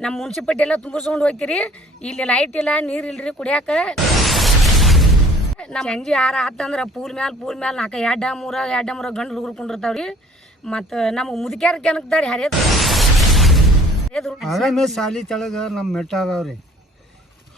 ನಮ್ಮ ಮುನ್ಸಿಪಾಲ್ಟಿ ಎಲ್ಲ ತುಂಬಿಸ್ಕೊಂಡು ಹೋಗ್ತೀರಿ ಇಲ್ಲಿ ಲೈಟ್ ಇಲ್ಲ ನೀರ್ ಇಲ್ರಿ ಕುಡಿಯಾಕ. ನಮ್ಮ ಹೆಂಗೆ ಯಾರ ಆತಂದ್ರೆ ಪೂಲ್ ಮ್ಯಾಲ ಪೂಲ್ ಮ್ಯಾಲ ನಾಲ್ಕು ಎರಡ ಮೂರ ಎರಡ ಮೂರ ಗಂಡು ಹುಡುಗರು ಕುಂಡಿರ್ತಾವ್ರಿ ಮತ್ತು ನಮ್ಗೆ ಮುದುಕ್ಯಾರ ಕೆನಕ್ತಾರಿ ಹರಿಯದು ಹರಿಯದು ಆರಾಮೇ ಸಾಲಿ ತೆಳಗ ನಮ್ಮ ಮೆಟ್ಟಾದವ್ರಿ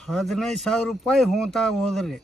ಹದಿನೈದು ಸಾವಿರ ರೂಪಾಯಿ ಹೋಗ್ತಾ ಹೋದ್ರಿ.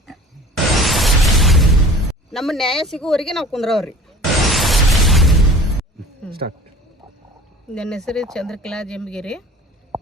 ನಮ್ಮ ನ್ಯಾಯ ಸಿಗುವವರೆಗೆ ನಾವು ಕುಂದ್ರವ್ರಿ. ನನ್ನ ಹೆಸರು ಚಂದ್ರಕಲಾ ಜಂಬಗಿರಿ.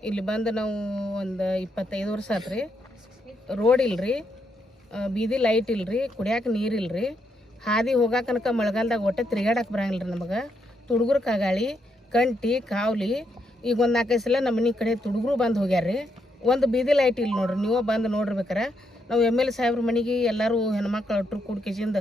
ಇಲ್ಲಿ ಬಂದು ನಾವು ಒಂದು ಇಪ್ಪತ್ತೈದು ವರ್ಷ ಆತ್ರಿ ರೋಡ್ ಇಲ್ರಿ ಬೀದಿ ಲೈಟ್ ಇಲ್ರಿ ಕುಡಿಯಕ್ಕೆ ನೀರು ಇಲ್ರಿ. ಹಾದಿ ಹೋಗಾಕನಕ ಮಳೆಗಾಲದಾಗ ಒಟ್ಟೆ ತಿರುಗಾಡಕ್ಕೆ ಬರಂಗಿಲ್ಲ ರೀ ನಮಗೆ. ತುಡುಗರು ಕಾಗಾಳಿ, ಕಂಟಿ, ಕಾವ್ಲಿ, ಈಗ ಒಂದು ನಾಲ್ಕೈದು ಸಲ ನಮ್ಮ ಮನೆ ಕಡೆ ತುಡುಗರು ಬಂದು ಹೋಗ್ಯಾರ್ರಿ ಒಂದು ಬೀದಿ ಲೈಟ್ ಇಲ್ಲ ನೋಡ್ರಿ, ನೀವು ಬಂದು ನೋಡಿರ್ಬೇಕಾರೆ. ನಾವು ಎಂ ಎಲ್ ಎ ಸಾಹೇಬ್ರ ಮನೆಗೆ ಎಲ್ಲರೂ ಹೆಣ್ಮಕ್ಳು ಒಟ್ಟರು ಕೂಡ್ಕೇಸಿಂದ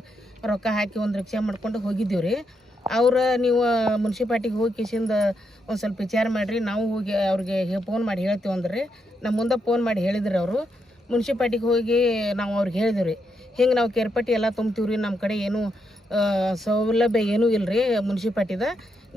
ರೊಕ್ಕ ಹಾಕಿ ಒಂದು ರಿಕ್ಷಾ ಮಾಡ್ಕೊಂಡು ಹೋಗಿದ್ದೀವಿ ರೀ ಅವ್ರ ನೀವು ಮುನ್ಸಿಪಾಲ್ಟಿಗೆ ಹೋಗಿ ಕಿಸಿಂದ ಒಂದು ಸ್ವಲ್ಪ ವಿಚಾರ ಮಾಡಿರಿ. ನಾವು ಹೋಗಿ ಅವ್ರಿಗೆ ಫೋನ್ ಮಾಡಿ ಹೇಳ್ತೀವಿ ಅಂದ್ರೆ. ನಮ್ಮ ಮುಂದೆ ಫೋನ್ ಮಾಡಿ ಹೇಳಿದ್ರಿ ಅವರು. ಮುನ್ಸಿಪಾಲ್ಟಿಗೆ ಹೋಗಿ ನಾವು ಅವ್ರಿಗೆ ಹೇಳಿದ್ವಿ. ರೀ ಹಿಂಗೆ ನಾವು ಕೇರ್ಪಟ್ಟಿ ಎಲ್ಲ ತುಂಬ್ತೀವಿ ರೀ. ನಮ್ಮ ಕಡೆ ಏನು ಸೌಲಭ್ಯ ಏನೂ ಇಲ್ಲ ರೀ ಮುನ್ಸಿಪಾಲ್ಟಿದ.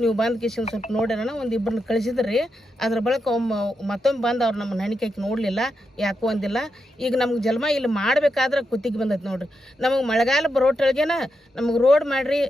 ನೀವು ಬಂದು ಕಿಸಿಂದ ಸ್ವಲ್ಪ ನೋಡೋಣ ಒಂದು ಇಬ್ಬರನ್ನ ಕಳಿಸಿದ್ರಿ. ಅದ್ರ ಬಳಿಕ ಒಮ್ಮೆ ಮತ್ತೊಮ್ಮೆ ಬಂದು ಅವ್ರು ನಮ್ಮ ಹಣಿಕೈకి ನೋಡಲಿಲ್ಲ, ಯಾಕೋ ಅಂದಿಲ್ಲ. ಈಗ ನಮ್ಗೆ ಜಲ್ಮ ಇಲ್ಲಿ ಮಾಡಬೇಕಾದ್ರೆ ಕುತ್ತಿಗೆ ಬಂದೈತೆ ನೋಡ್ರಿ. ನಮಗೆ ಮಳೆಗಾಲ ಬರೋಟೊಳಗೇನ ನಮಗೆ ರೋಡ್ ಮಾಡಿರಿ.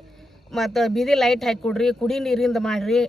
ಮತ್ತು ಬೀದಿ ಲೈಟ್ ಹಾಕಿ ಕೊಡ್ರಿ ಕುಡಿ ನೀರಿಂದ ಮಾಡ್ರಿ.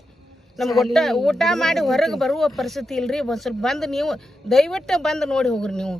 ನಮ್ಗೆ ಒಟ್ಟ ಊಟ ಮಾಡಿ ಹೊರಗೆ ಬರುವ ಪರಿಸ್ಥಿತಿ ಇಲ್ರಿ. ಒಂದು ಸ್ವಲ್ಪ ಬಂದು ನೀವು ದಯವಿಟ್ಟು ಬಂದು ನೋಡಿ ಹೋಗ್ರಿ ನೀವು.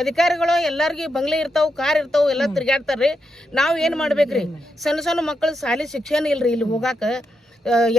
ಅಧಿಕಾರಿಗಳು ಎಲ್ಲಾರ್ಗಿ ಬಂಗ್ಲೆ ಇರ್ತಾವ ಕಾರ್ ಇರ್ತಾವ ಎಲ್ಲ ತಿರ್ಗಾಡ್ತಾರ್ರಿ. ನಾವು ಏನು ಮಾಡ್ಬೇಕ್ರಿ? ಸಣ್ಣ ಸಣ್ಣ ಮಕ್ಕಳು ಶಾಲೆ ಶಿಕ್ಷಣ ಇಲ್ರಿ ಇಲ್ಲಿ ಹೋಗಾಕ.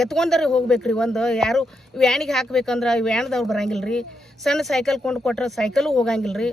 ಎತ್ಕೊಂಡರೆ ಹೋಗ್ಬೇಕ್ರಿ ಒಂದು. ಯಾರು ವ್ಯಾನಿಗೆ ಹಾಕ್ಬೇಕಂದ್ರೆ ವ್ಯಾನ್ದವ್ರು ಬರಂಗಿಲ್ರಿ. ಸಣ್ಣ ಸೈಕಲ್ ಕೊಂಡು ಕೊಟ್ರೆ ಸೈಕಲು ಹೋಗಂಗಿಲ್ರಿ.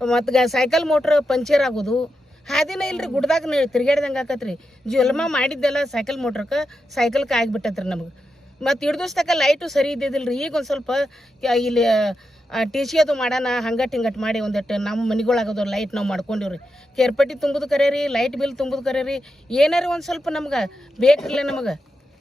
ಮತ್ತು ಸೈಕಲ್ ಮೋಟ್ರ್ ಪಂಚರ್ ಆಗೋದು. ಹಾದಿನ ಇಲ್ರಿ ಗುಡ್ದಾಗ ತಿರ್ಗಾಡ್ದಂಗೆ ಆಕತ್ರಿ. ಜುಲ್ಮ ಮಾಡಿದ್ದೆಲ್ಲ ಸೈಕಲ್ ಮೋಟ್ರಕ್ಕೆ ಸೈಕಲ್ಗೆ ಆಗಿಬಿಟ್ಟತ್ರಿ ನಮಗೆ. ಮತ್ತು ಹಿಡ್ದೋಸ್ತಕ ಲೈಟು ಸರಿ ಇದ್ದಿದ್ದಿಲ್ರಿ. ಈಗ ಒಂದು ಸ್ವಲ್ಪ ಇಲ್ಲಿ ಟಿ ಸಿ ಅದು ಮಾಡೋಣ ಹಂಗಟ್ ಹಿಂಗಟ್ ಮಾಡಿ ಒಂದಟ್ಟು ನಮ್ಮ ಮನೆಗಳಾಗೋದು ಲೈಟ್ ನಾವು ಮಾಡ್ಕೊಂಡಿವ್ರಿ. ಕೇರ್ಪಟ್ಟಿ ತುಂಬುದು ಕರೆ ರೀ ಲೈಟ್ ಬಿಲ್ ತುಂಬುದು ಕರೆ ರೀ ಏನಾರ ಒಂದು ಸ್ವಲ್ಪ ನಮ್ಗೆ ಬೇಕಿಲ್ಲ ನಮಗೆ.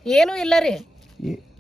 ಏನೂ ಇಲ್ಲ ರೀ.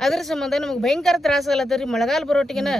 ಅದ್ರ ಸಂಬಂಧ ನಮಗೆ ಭಯಂಕರ ತ್ರಾಸ ರೀ ಮಳೆಗಾಲ ಬರೋಟಿಗೆನ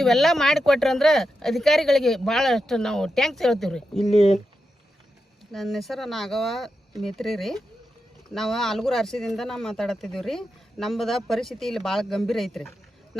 ಇವೆಲ್ಲ ಮಾಡಿಕೊಟ್ರಂದ್ರೆ ಅಧಿಕಾರಿಗಳಿಗೆ ಭಾಳಷ್ಟು ನಾವು ಟ್ಯಾಂಕ್ಸ್ ಹೇಳ್ತೀವಿ ರೀ ಇಲ್ಲಿ ನನ್ನ ಹೆಸರು ನಾಗವ ಮೇತ್ರಿ ರೀ. ನಾವು ಆಲ್ಗೂರು ಅರಸಿದಿಂದ ನಾವು ಮಾತಾಡತ್ತಿದ್ದೀವಿ ರೀ. ನಮ್ಮದ ಪರಿಸ್ಥಿತಿ ಇಲ್ಲಿ ಭಾಳ ಗಂಭೀರ ಐತ್ರಿ.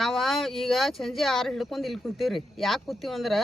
ನಾವು ಈಗ ಸಂಜೆ ಆರು ಹಿಡ್ಕೊಂಡು ಇಲ್ಲಿ ಕುಂತೀವಿ ರೀ. ಯಾಕೆ ಕೂತೀವಿ ಅಂದ್ರೆ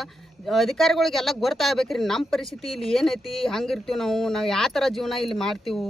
ಅಧಿಕಾರಿಗಳಿಗೆಲ್ಲ ಗೊತ್ತಾಗ್ಬೇಕ್ರಿ ನಮ್ಮ ಪರಿಸ್ಥಿತಿ ಇಲ್ಲಿ ಏನೈತಿ ಹಂಗಿರ್ತೀವಿ ನಾವು ನಾವು ಯಾವ ಥರ ಜೀವನ ಇಲ್ಲಿ ಮಾಡ್ತೀವಿ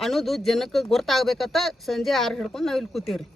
ಅನ್ನೋದು ಜನಕ್ಕೆ ಗೊತ್ತಾಗ್ಬೇಕಂತ ಸಂಜೆ ಆರು ಹಿಡ್ಕೊಂಡು ನಾವು ಇಲ್ಲಿ ಕೂತೀವಿ ರೀ.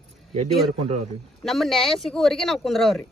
ನಮ್ಮ ನ್ಯಾಯ ಸಿಗುವವರೆಗೆ ನಾವು ಕುಂದ್ರವ್ರಿ.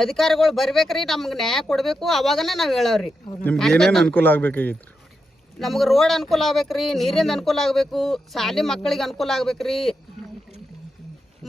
ಅಧಿಕಾರಿಗಳು ಬರ್ಬೇಕ್ರಿ ನಮ್ಗೆ ನ್ಯಾಯ ಕೊಡಬೇಕು. ಅವಾಗನೇ ನಾವ್ ಹೇಳವ್ರಿ. ನಿಮ್ಗೆ ಏನೇನ್ ಅನುಕೂಲ ಆಗ್ಬೇಕಾಗಿತ್ತು? ನಮಗೆ ರೋಡ್ ಅನುಕೂಲ ಆಗ್ಬೇಕ್ರಿ ನೀರಿಂದ ಅನುಕೂಲ ಆಗ್ಬೇಕು ಶಾಲೆ ಮಕ್ಕಳಿಗೆ ಅನುಕೂಲ ಆಗ್ಬೇಕ್ರಿ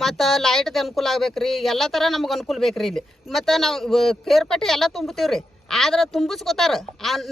ಮತ್ತ ಲೈಟ್ ಅನುಕೂಲ ಆಗ್ಬೇಕ್ರಿ ಎಲ್ಲ ತರ ನಮ್ಗೆ ಅನುಕೂಲ ಬೇಕ್ರಿ ಇಲ್ಲಿ. ಮತ್ತ ನಾವು ಕೇರ್ಪಟ್ಟಿ ಎಲ್ಲ ತುಂಬತೀವ್ರಿ. ಆದ್ರ ತುಂಬಿಸ್ಕೊತಾರ.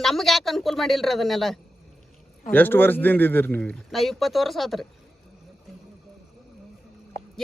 ನಮ್ಗ ಯಾಕೆ ಅನುಕೂಲ ಮಾಡಿಲ್ರಿ ಅದನ್ನೆಲ್ಲ? ಎಷ್ಟು ವರ್ಷದಿಂದ ಇದ್ದೀರಿ ನೀವು ನಾ ನಾವು ಇಪ್ಪತ್ತು ವರ್ಷ ಆತ್ರಿ.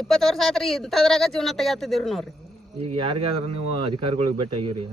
ಇಪ್ಪತ್ತು ವರ್ಷ ಆತ್ರಿ ಇಂಥದ್ರಾಗ ಜೀವನ ತೆಗಿತಿದ್ದೀವ್ರಿ ನೋಡ್ರಿ. ಈಗ ಯಾರಿಗಾದ್ರೂ ನೀವು ಅಧಿಕಾರಿಗಳಿಗೆ ಭೇಟಿ ಆಗಿರಿ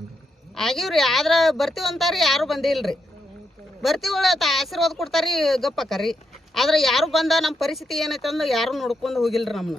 ಆಗಿವ್ರಿ ಆದ್ರೆ ಬರ್ತೀವಿ ಅಂತಾರಿ ಯಾರು ಬಂದೇ ಇಲ್ರಿ ಬರ್ತೀವಳ ಆಶೀರ್ವಾದ ಕೊಡ್ತಾರಿ ಗಪ್ಪಕ್ಕರಿ ಆದ್ರೆ ಯಾರು ಬಂದ ನಮ್ಮ ಪರಿಸ್ಥಿತಿ ಏನೈತೆ ಅಂದ್ರೆ ಯಾರು ನೋಡ್ಕೊಂಡು ಹೋಗಿಲ್ರಿ ನಮ್ಮನ್ನ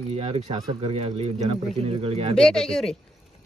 ಈಗ ಯಾರಿಗೆ ಶಾಸಕರಿಗೆ ಆಗಲಿ ಜನಪ್ರತಿನಿಧಿಗಳಿಗೆ ಭೇಟಿ ಆಗಿವ್ರಿ.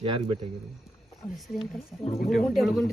ಯಾರಿಗೆ ಭೇಟಿ ಆಗಿರಿ?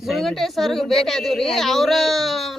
ಗುಳ್ಗಂಟೆ ಸರ್ ಭೇಟಿ ಆದಿವ್ರಿ ಅವ್ರ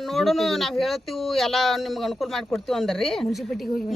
ನೋಡುನು ನಾವ್ ಹೇಳ್ತೀವಿ ಎಲ್ಲ ನಿಮ್ಗೆ ಅನುಕೂಲ ಮಾಡ್ಕೊಡ್ತೀವಿ ಅಂದ್ರಿ.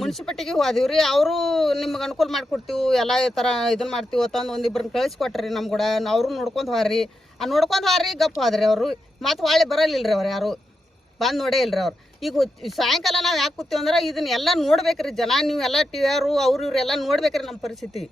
ಮುನ್ಸಿಪಾಲ್ಟಿಗೆ ಹೋದಿವ್ರಿ. ಅವರು ನಿಮ್ಗೆ ಅನುಕೂಲ ಮಾಡ್ಕೊಡ್ತೀವಿ ಎಲ್ಲಾ ಈ ತರ ಇದನ್ನ ಮಾಡ್ತೀವಿ ಅಂತಂದು ಒಂದಿಬ್ಬರನ್ನ ಕಳಿಸ್ಕೊಟ್ರಿ ನಮ್ಮ ಕೂಡ ಅವ್ರು ನೋಡ್ಕೊಂಡು ಹೋರಿ ಆ ನೋಡ್ಕೊಂಡು ಹೋರಿ ಗಪ್ ಹೋದ್ರಿ ಅವರು. ಮತ್ತೆ ಹೊಳ್ಳಿ ಬರಲಿಲ್ರಿ ಅವ್ರು ಯಾರು. ಬಂದು ನೋಡೇ ಇಲ್ರಿ ಅವ್ರು. ಈಗ ಸಾಯಂಕಾಲ ನಾವು ಯಾಕೆ ಕೂತೀವಿ ಅಂದ್ರೆ ಇದನ್ನ ಎಲ್ಲಾ ನೋಡ್ಬೇಕ್ರಿ ಜನ. ನೀವು ಎಲ್ಲಾ ಟಿ ಆರು ಅವ್ರು ಇವ್ರು ಎಲ್ಲ ನೋಡ್ಬೇಕ್ರಿ ನಮ್ಮ ಪರಿಸ್ಥಿತಿ.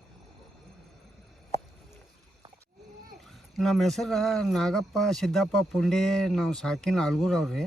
ನಮ್ಮ ಹೆಸರು ನಾಗಪ್ಪ ಸಿದ್ದಪ್ಪ ಪುಂಡಿ ನಾವು ಸಾಕಿನ ಆಲ್ಗೂರ್ ಅವ್ರಿ.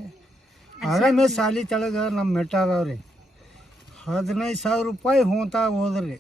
ಆರಾಮೇ ಸಾಲಿ ತೆಳಗೆ ನಮ್ಮ ಮೆಟ್ಟ ಅದಾವ್ರಿ ಹದಿನೈದು ಸಾವಿರ ರೂಪಾಯಿ ಹೋಂತಾ ಹೋದ್ರಿ.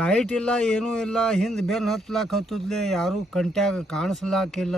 ಲೈಟ್ ಇಲ್ಲ ಏನೂ ಇಲ್ಲ ಹಿಂದೆ ಬೆನ್ನು ಹತ್ಲಾಕ್ ಹತ್ತದ್ಲೆ ಯಾರೂ ಕಂಟ್ಯಾಗ ಕಾಣಿಸ್ಲಾಕಿಲ್ಲ.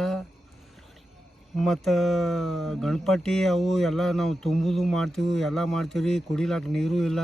ಮತ್ತು ಗಣಪತಿ ಅವು ಎಲ್ಲ ನಾವು ತುಂಬುದು ಮಾಡ್ತೀವಿ ಎಲ್ಲ ಮಾಡ್ತೀವಿ ರೀ ಕುಡಿಲಾಕ ನೀರು ಇಲ್ಲ.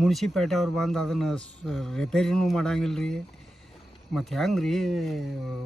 ಮುನ್ಸಿಪಾಲ್ಟಿ ಅವ್ರು ಬಂದು ಅದನ್ನು ರಿಪೇರಿನೂ ಮಾಡಂಗಿಲ್ಲ ರೀ ಮತ್ತು ಹೆಂಗೆ ರೀ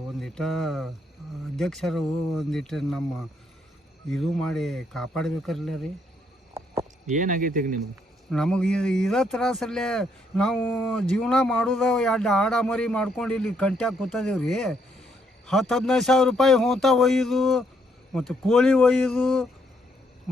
ಒಂದಿಟ ಅಧ್ಯಕ್ಷರು ಒಂದಿಟ್ಟು ನಮ್ಮ ಇದು ಮಾಡಿ ಕಾಪಾಡ್ಬೇಕಲ್ಲ ರೀ ಏನಾಗೈತಿ ಈಗ ನಿಮ್ಗೆ? ನಮಗೆ ಇದೇ ತ್ರಾಸಲ್ಲೇ ನಾವು ಜೀವನ ಮಾಡೋದು ಎರಡು ಆಡ ಮರಿ ಮಾಡ್ಕೊಂಡು ಇಲ್ಲಿ ಕಂಟ್ಯಾಗ ಕೂತದೇವ್ ರೀ ಹತ್ತು ಹದಿನೈದು ಸಾವಿರ ರೂಪಾಯಿ ಹೋತ ಒಯ್ಯೋದು ಮತ್ತು ಕೋಳಿ ಒಯ್ಯೋದು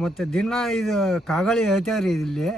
ಮತ್ತು ದಿನ ಇದು ಕಾಗಳಿ ಐತೆ ರೀ ಇಲ್ಲಿ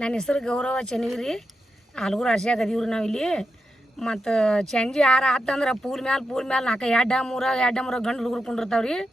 ನನ್ನ ಹೆಸರು ಗೌರವ ಚನ್ನಗಿರಿ. ರೀ ಆಲ್ಗೂರು ಅದೀವ್ರಿ ನಾವು ಇಲ್ಲಿ ಮತ್ತು ಚಂಜಿ ಆರ ಆತಂದ್ರೆ ಪೂಲ್ ಮ್ಯಾಲ ಪೂಲ್ ಮ್ಯಾಲ ನಾಲ್ಕು ಎರಡು ಮೂರ ಎರಡು ಮೂರ ಗಂಡು ಹುಡುಗರು ಕುಂಡಿರ್ತಾವ್ರಿ ರೀ.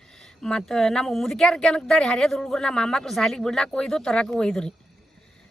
ಮತ್ತು ನಮಗೆ ಮುದುಕ್ಯಾರ ಕೆನಕ್ದಾರಿ ಹರಿಯೋದು ಹುಡುಗರು ನಮ್ಮ ಮೊಮ್ಮಕ್ಳು ಸಾಲಿಗೆ ಬಿಡ್ಲಾಕ ಒಯ್ದು ತರಕ್ಕೆ ಒಯ್ದು ರೀ.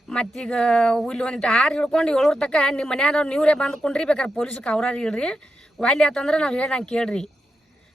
ಮತ್ತೀಗ ಇಲ್ಲಿ ಒಂದಿಟ್ಟು ಆರು ಹಿಡ್ಕೊಂಡು ಏಳೂರು ತಕ ನಿಮ್ಮ ಮನ್ಯಾಗ ನೀವರೇ ಬಂದು ಕುಂಡ್ರಿ ಬೇಕಾದ್ರೆ ಪೊಲೀಸ್ ಅವ್ರಾರ ಇಡ್ರಿ. ವಾಲಿ ಆತಂದ್ರೆ ನಾವು ಹೇಳ್ದಂಗೆ ಕೇಳ್ರಿ.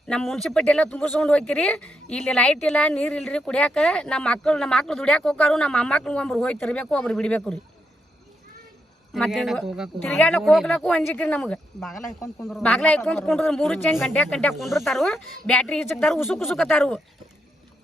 ನಮ್ಮ ಮುನ್ಸಿಪಾಲ್ಟಿ ಎಲ್ಲ ತುಂಬಿಸ್ಕೊಂಡು ಹೋಗ್ತೀರಿ ಇಲ್ಲಿ ಲೈಟ್ ಇಲ್ಲ, ನೀರು ಇಲ್ರಿ ಕುಡಿಯಾಕ. ನಮ್ಮ ಮಕ್ಕಳು ನಮ್ಮ ಮಕ್ಳು ದುಡಿಯಾಕ ಹೋಗಾರು ನಮ್ಮ ಮೊಮ್ಮಕ್ಳು ಒಬ್ರು ಹೋಗಿ ತರಬೇಕು, ಒಬ್ರು ಬಿಡಬೇಕು ರೀ. ಮತ್ತೆ ತಿರ್ಗಾಡಕ್ ಹೋಗ್ಲಕ್ಕೂ ಅಂಜಿಕ್ರಿ ನಮ್ಗೆ. ಬಾಗಲ ಹಾಕೊಂಡ್ ಕುಂಡ್ರ ಮೂರು ಚೇಂಜ್ ಗಂಟೆ ಗಂಟೆ ಕುಂಡಿರ್ತಾರು ಬ್ಯಾಟ್ರಿ ಹಿಚ್ಚಕ್ತಾರು ಉಸುಕ್ ಉಸುಕತ್ತಾರು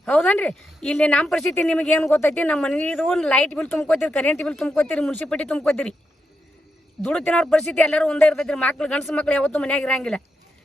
ಹೌದನ್ರಿ? ಇಲ್ಲಿ ನಮ್ಮ ಪರಿಸ್ಥಿತಿ ನಿಮ್ಗೆ ಏನು ಗೊತ್ತೈತಿ? ನಮ್ಮ ಮನೆಯದು ಲೈಟ್ ಬಿಲ್ ತುಂಬ್ಕೋತೀರಿ ಕರೆಂಟ್ ಬಿಲ್ ತುಂಬ್ಕೋತೀರಿ ಮುನ್ಸಿಪಾಲ್ಟಿ ತುಂಬ್ಕೋತೀರಿ. ದುಡ್ಡು ತಿನ್ನೋರ್ ಪರಿಸ್ಥಿತಿ ಎಲ್ಲರೂ ಒಂದೇ ಇರ್ತೈತಿ ರೀ ಮಕ್ಳು ಗಂಡ್ಸು ಮಕ್ಳು ಯಾವತ್ತೂ ಮನ್ಯಾಗ ಇರಂಗಿಲ್ಲ.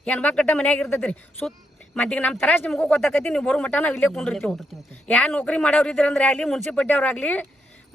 ಹೆಣ್ಮಕ್ಕಟ್ಟ ಮನ್ಯಾಗ ಇರ್ತೈತಿ ರೀ ಸುತ್ತ ಮತ್ತೀಗ ನಮ್ಮ ತರಾಸ್ ನಿಮಗೂ ಗೊತ್ತಾಕೈತಿ ನೀವು ಬರೋ ಮಟ್ಟ ನಾವು ಇಲ್ಲೇ ಕುಂಡಿರ್ತೀವಿ ಯಾ ನೌಕರಿ ಮಾಡೋರು ಇದ್ರಂದ್ರೆ ಆಗಲಿ ಮುನ್ಸಿಪಾಲ್ಟಿ ಅವ್ರಾಗ್ಲಿ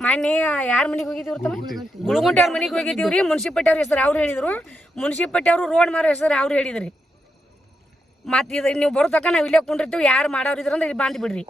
ಮೊನ್ನೆ ಯಾರ ಮನೆಗೆ ಹೋಗಿದ್ದೀವ್ರಿ ತಮ್ಮ? ಗುಳುಗುಂಟೆ. ಅವ್ರ ಮನೆಗೆ ಹೋಗಿದ್ದೀವ್ರಿ. ರೀ ಮುನ್ಸಿಪಾಲ್ಟಿ ಅವ್ರ ಹೆಸರು ಅವ್ರು ಹೇಳಿದ್ರು. ಮುನ್ಸಿಪಾಲ್ಟಿ ಅವರು ರೋಡ್ ಮಾರೋ ಹೆಸರು ಅವ್ರು ಹೇಳಿದ್ರಿ. ಮತ್ತು ಇದು ನೀವು ಬರೋ ತಕ್ಕ ನಾವು ಇಲ್ಲೇ ಕುಂಡಿರ್ತೀವಿ. ಯಾರು ಮಾಡೋರು ಇದ್ರಂದ್ರೆ ಇಲ್ಲಿ ಬಂದು ಬಿಡ್ರಿ.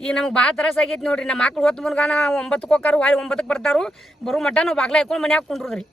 ಈಗ ನಮ್ಗೆ ಭಾಳ ತ್ರಾಸ ಆಗೈತಿ ನೋಡ್ರಿ. ನಮ್ಮ ಮಕ್ಳು ಹೊತ್ತು ಮುನ್ಗಾನ ಒಂಬತ್ತಕ್ಕೆ ಹೋಗಾರು ಹೊಳ್ಳಿ ಒಂಬತ್ತಕ್ಕೆ ಬರ್ತಾರು. ಬರೋ ಮಟ್ಟ ನಾವು ಬಾಗ್ಲ ಹಾಕೊಂಡು ಮನೆ ಕುಂಡ್ರದ್ರಿ.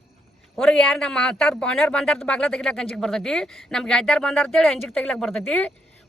ಹೊರಗೆ ಯಾರು ನಮ್ಮ ಮಾತಾರ್ ಪಾಣ್ಯವ್ರು ಬಂದಾರ್ದು ಬಾಗ್ಲ ತೆಗಿಲಕ್ಕೆ ಹಂಚಿಗೆ ಬರ್ತೈತಿ. ನಮ್ಗೆ ಗಾಯ್ತಾರ ಬಂದಾರ್ತೇಳಿ ಹಂಚಿಗೆ ತೆಗಿಲಕ್ಕೆ ಬರ್ತೈತಿ.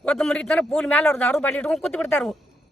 ಹೊತ್ತು ಮುರಿತಾನೆ ಪೂಲ್ ಮ್ಯಾಲೆ ಅವ್ರು ದಾರು ಬಾಳಿ ಇಟ್ಕೊಂಡು ಕೂತ್ ಬಿಡ್ತಾರು